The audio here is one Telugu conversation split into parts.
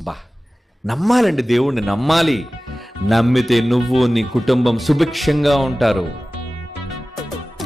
బా నమ్మాలండి దేవుణ్ణి నమ్మాలి. నమ్మితే నువ్వు నీ కుటుంబం సుభిక్షంగా ఉంటారు.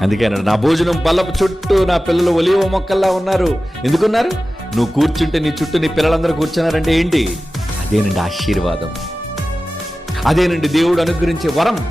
అందుకే నా భోజనం పల్లపు చుట్టూ నా పిల్లలు ఒలివ మొక్కల్లా ఉన్నారు. ఎందుకున్నారు? నువ్వు కూర్చుంటే నీ చుట్టూ నీ పిల్లలందరూ కూర్చున్నారంటే ఏంటి? అదేనండి ఆశీర్వాదం. అదేనండి దేవుడు అనుగ్రహించే వరం.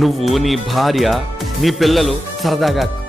నువ్వు నీ భార్య నీ పిల్లలు సరదాగా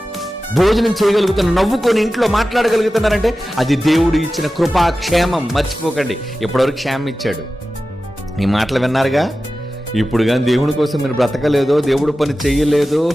భోజనం చేయగలుగుతున్న నవ్వుకొని ఇంట్లో మాట్లాడగలుగుతున్నారంటే అది దేవుడు ఇచ్చిన కృపా క్షేమం మర్చిపోకండి. ఇప్పటివరకు క్షేమం ఇచ్చాడు. ఈ మాటలు విన్నారుగా? ఇప్పుడు కానీ దేవుని కోసం మీరు బ్రతకలేదో దేవుడు పని చేయలేదో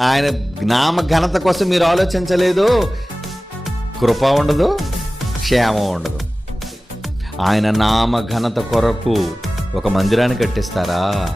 ఆయన నామ ఘనత కోసం మీరు ఆలోచించలేదు కృప ఉండదు క్షేమం ఉండదు. ఆయన నామ ఘనత కొరకు ఒక మందిరాన్ని కట్టిస్తారా?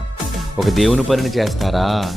ఒక దేవుని పనిని చేస్తారా?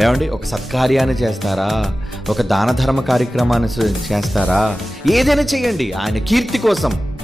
ఏమండి ఒక సత్కార్యాన్ని చేస్తారా? ఒక దాన ధర్మ కార్యక్రమాన్ని చేస్తారా? ఏదైనా చేయండి ఆయన కీర్తి కోసం.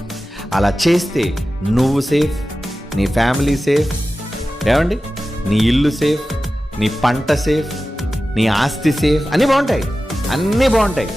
అలా చేస్తే నువ్వు సేఫ్ నీ ఫ్యామిలీ సేఫ్ ఏమండి నీ ఇల్లు సేఫ్ నీ పంట సేఫ్ నీ ఆస్తి సేఫ్ అన్నీ బాగుంటాయి. అన్నీ బాగుంటాయి.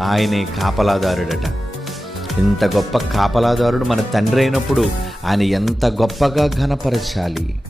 ఆయనే కాపలాదారుడట. ఇంత గొప్ప కాపలాదారుడు మన తండ్రి అయినప్పుడు ఆయన ఎంత గొప్పగా ఘనపరచాలి?